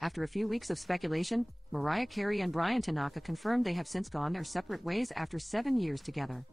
After a few weeks of speculation, Mariah Carey and Bryan Tanaka confirmed they have since gone their separate ways after seven years together.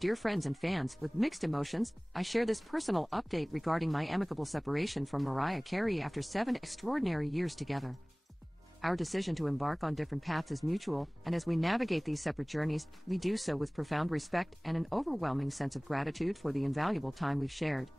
Dear friends and fans, with mixed emotions, I share this personal update regarding my amicable separation from Mariah Carey after seven extraordinary years together. Our decision to embark on different paths is mutual, and as we navigate these separate journeys, we do so with profound respect and an overwhelming sense of gratitude for the invaluable time we've shared.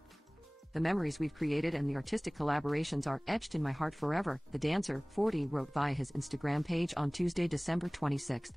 The memories we've created and the artistic collaborations are etched in my heart forever, the dancer, 40, wrote via his Instagram page on Tuesday, December 26.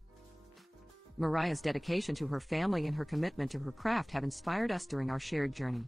Mariah's dedication to her family and her commitment to her craft have inspired us during our shared journey.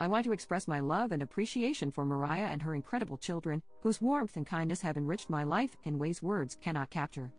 I want to express my love and appreciation for Mariah and her incredible children, whose warmth and kindness have enriched my life in ways words cannot capture.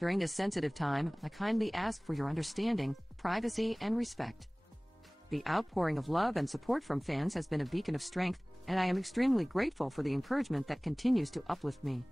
During this sensitive time, I kindly ask for your understanding, privacy, and respect. The outpouring of love and support from fans has been a beacon of strength, and I am extremely grateful for the encouragement that continues to uplift me.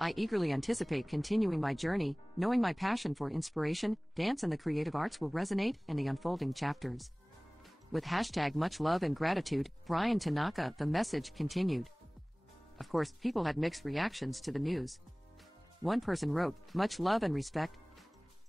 I eagerly anticipate continuing my journey, knowing my passion for inspiration, dance, and the creative arts will resonate in the unfolding chapters. With hashtag much love and gratitude, Bryan Tanaka, the message continued. Of course, people had mixed reactions to the news. One person wrote, Much love and respect.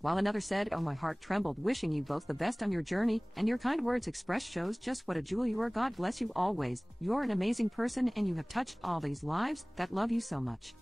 While another said, Oh, my heart trembled, wishing you both the best on your journey, and your kind words expressed shows just what a jewel you are. God bless you always. You're an amazing person, and you have touched all these lives that love you so much.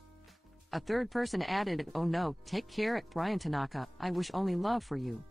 A third person added, Oh no, take care, Bryan Tanaka, I wish only love for you.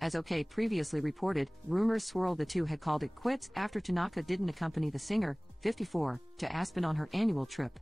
As OK previously reported, rumors swirled the two had called it quits after Tanaka didn't accompany the singer, 54, to Aspen on her annual trip.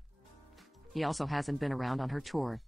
He also hasn't been around on her tour.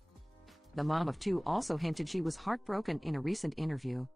The mom of two also hinted she was heartbroken in a recent interview.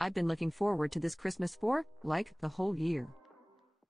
I've been looking forward to this Christmas for, like, the whole year.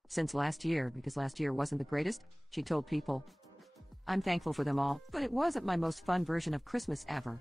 Since last year, because last year wasn't the greatest, she told people. I'm thankful for them all, but it wasn't my most fun version of Christmas ever.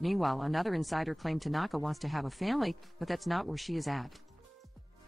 Meanwhile, another insider claimed Tanaka wants to have a family, but that's not where she is at.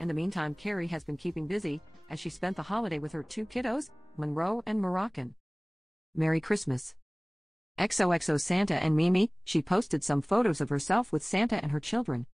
In the meantime, Carey has been keeping busy, as she spent the holiday with her two kiddos, Monroe and Moroccan. Merry Christmas. XOXO Santa and Mimi, she posted some photos of herself with Santa and her children.